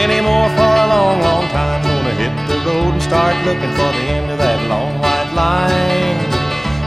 anymore for a long, long time. Gonna hit the road and start looking for the end of that long white line.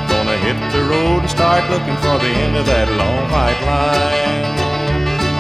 Gonna hit the road and start looking for the end of that long white line.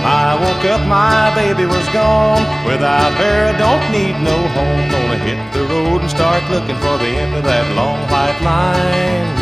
I woke up, my baby was gone. Without her, I don't need no home. Gonna hit the road and start looking for the end of that long white line.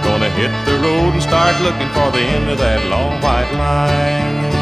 Gonna hit the road and start looking for the end of that long white line.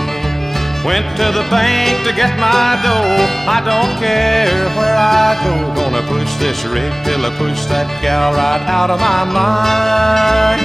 Went to the bank to get my dough. I don't care where I go. Gonna push this rig till I push that gal right out of my mind.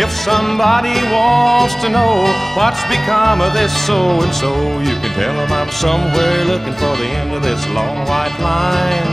If somebody wants to know what's become of this so and so, you can tell them I'm somewhere looking for the end of this long white line.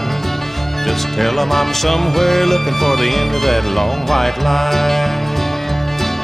Just tell them I'm somewhere looking for the end of that long white line.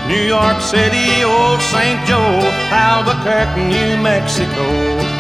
New York City, old St. Joe, Albuquerque, New Mexico.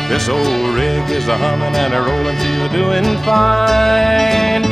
This old rig is a humming and a rolling, she's doing fine.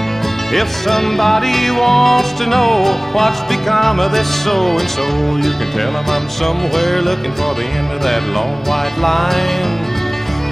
If somebody wants to know what's become of this so and so, you can tell them I'm somewhere looking for the end of that long white line.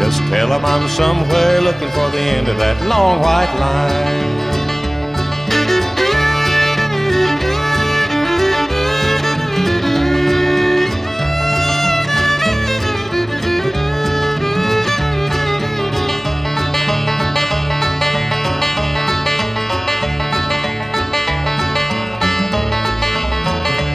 Just tell them I'm somewhere looking for the end of that long white line.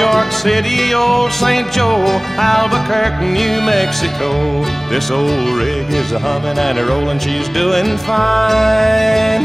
York City, old St. Joe, Albuquerque, New Mexico. This old rig is a humming and a rolling, she's doing fine.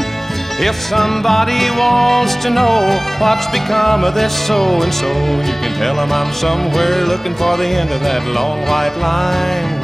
If somebody wants to know what's become of this so and so, you can tell them I'm somewhere looking for the end of that long white line.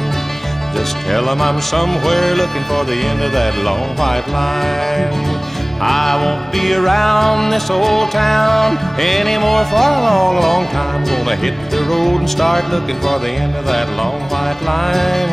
Just tell them I'm somewhere looking for the end of that long white line. I won't be around this old town anymore for a long, long time. Gonna hit the road and start looking for the end of that long white line.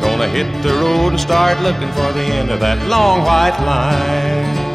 Gonna hit the road and start looking for the end of that long white line.